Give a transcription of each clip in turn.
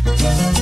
Música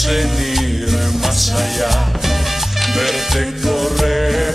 sin ir más allá. Verte correr,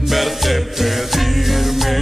verte pedirme.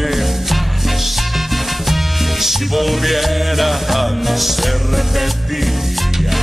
Y si volviera a nacer, repetiría.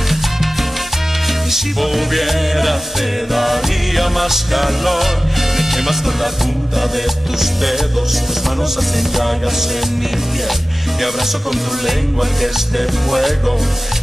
Y si volviera, te daría más calor Quemas con la punta de tus dedos, tus manos hacen llagas en mi piel. Te abrazo con tu lengua que es de fuego.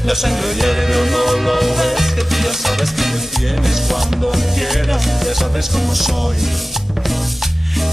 La sangre hierve no lo ves, que tú ya sabes que me tienes cuando quieras. Ya sabes cómo soy.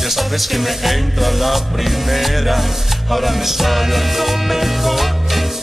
Ya sabes que me entra la primera. Ahora me sale lo mejor.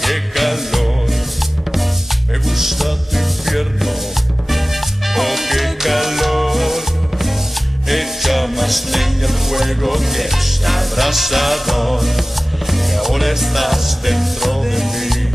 Qué calor. Dejaste el fuego que está abrasador y ahora estás dentro de mí.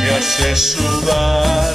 Me hace sudar,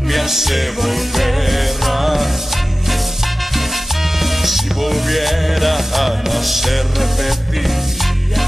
me hace volver a. Si volviera a nacer, repetiría.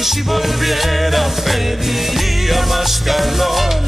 Y si volviera, pediría más calor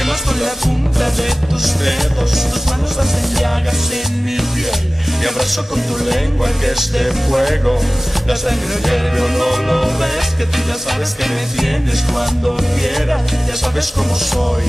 quemas con la punta de tus dedos, tus manos hacen llagas en mi piel. Te abrazo con tu lengua que es de fuego. La sangre hierve, no lo ves, que tú ya sabes que me tienes cuando quieras. Ya sabes cómo soy.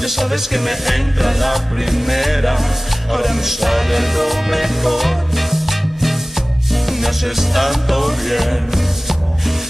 Ya sabes que me entra la primera. Ahora me sale lo mejor. Me haces tanto bien.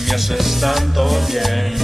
Me haces tanto bien.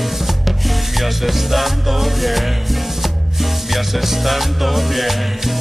Me haces tanto bien. Me haces tanto bien.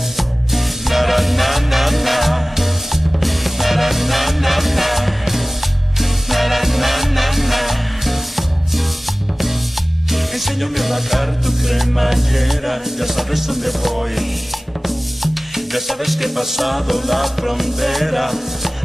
sacar tu cremallera, ya sabes dónde voy. Ya sabes que he pasado la frontera,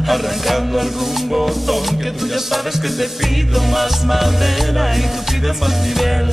arrancando algún botón que tú ya sabes que te pido más madera y tú pides más nivel.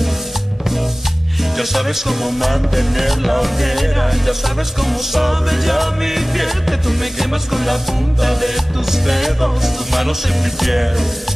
Ya sabes cómo mantener la hoguera, ya sabes cómo sabe ya mi piel, que tú me quemas con la punta de tus dedos, tus manos en mi piel.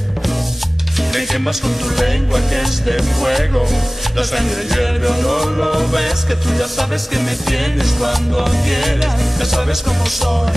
Quemas con tu lengua que es de fuego. La sangre hierve o no lo ves. Que tú ya sabes que me tienes cuando quieras. Ya sabes cómo soy.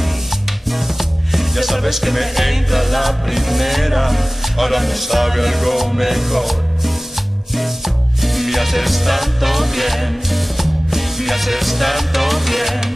Ya sabes que me entra la primera. Ahora me sabe algo mejor. Me haces tanto bien. Me haces tanto bien.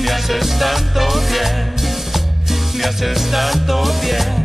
Me haces tanto bien. Me haces tanto bien.